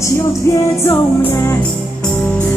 dzieci odwiedzą mnie.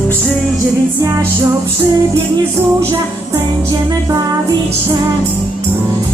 Przyjdzie więc Jasio, przybiegnie Zuzia, będziemy bawić się.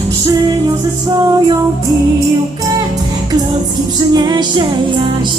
Przyniosę swoją piłkę, klocki przyniesie Jaś.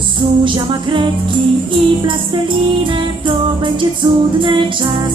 Zuzia ma kredki i plastelinę, to będzie cudny czas.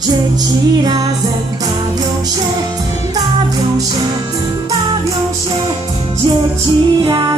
Dzieci razem bawią się,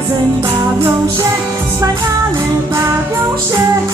razem bawią się, wspaniale bawią się.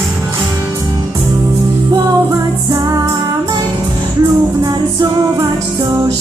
Powołać zamek lub narysować coś.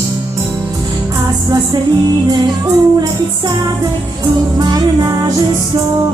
A z plasteliny ulepić sadek lub marynarzy sto.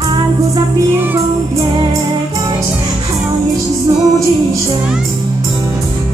Albo za piłką biegać, a jeśli znudzi się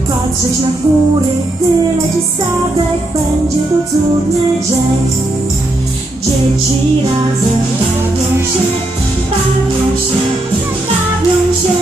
Patrzeć na góry, gdy leci sadek Będzie to cudny dzień Dzieci razem bawią się, bawią się, bawią się.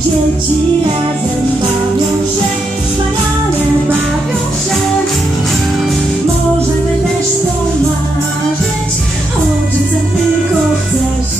Dzieci razem bawią się, wspaniale bawią się. Możemy też pomarzyć, o czym tylko chcesz.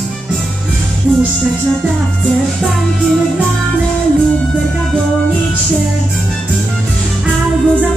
Puszczać latawce, bańki wygnane lub berka się. Albo za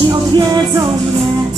Dzieci odwiedzą mnie.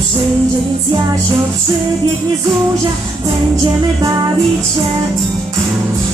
Przyjdzie więc Jasio, przybiegnie Zuzia. Będziemy bawić się.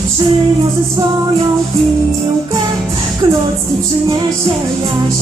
Przyniosę swoją piłkę. Klocki przyniesie Jaś.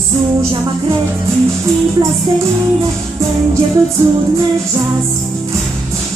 Zuzia ma kredki i plastelinę Będzie to cudny czas.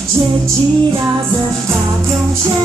Dzieci razem bawią się,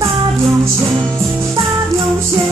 bawią się, bawią się.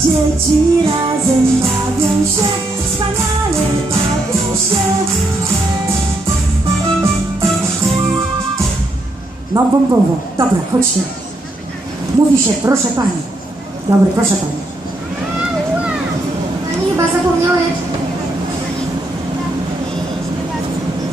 Dzieci razem bawią się, wspaniale bawią się No bombowo. Dobra, chodźcie. Mówi się, proszę pani. Dobry, proszę pani. Chyba zapomniałeś.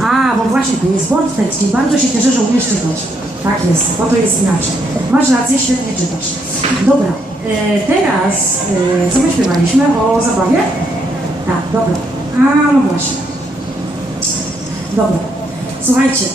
A, bo właśnie, tu jest błąd tekstu. Bardzo się cieszę, że umiesz czytać. Tak jest, bo to jest inaczej. Masz rację, świetnie czytasz. Dobra, e, teraz, e, co my śpiewaliśmy? O zabawie? Tak, dobra. A, no właśnie. Dobra, słuchajcie,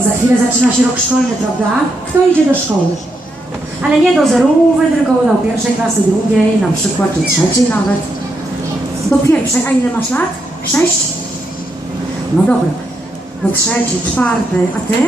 za chwilę zaczyna się rok szkolny, prawda? Kto idzie do szkoły? Ale nie do zerówek, tylko do pierwszej klasy, drugiej, na przykład, czy trzeciej nawet. Do pierwszej, a ile masz lat? Sześć? No dobra, do trzeciej, czwartej, a ty?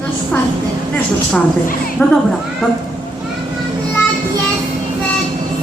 To czwarty. Też do czwartej. No dobra, to Lat jest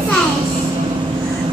sześć.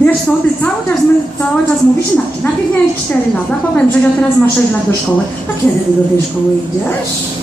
wiesz co, ty cały czas, cały czas mówisz inaczej. Najpierw miałeś cztery lata, potem że a teraz masz sześć lat do szkoły. A kiedy ty do tej szkoły idziesz?